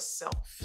yourself.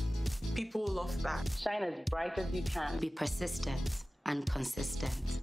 People love that. Shine as bright as you can. Be persistent and consistent.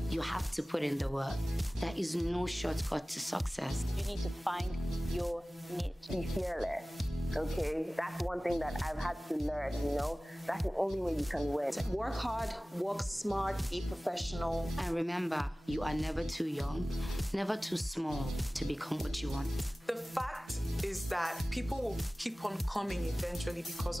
You have to put in the work. There is no shortcut to success. You need to find your niche. Be fearless. Okay, that's one thing that I've had to learn, you know. That's the only way you can win. Work hard, work smart, be professional. And remember, you are never too young, never too small to become what you want. The fact is that people will keep on coming eventually because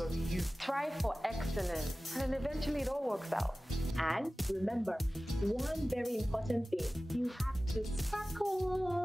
of you. Try for excellence, and then eventually it all works out. And remember, one very important thing you have to sparkle.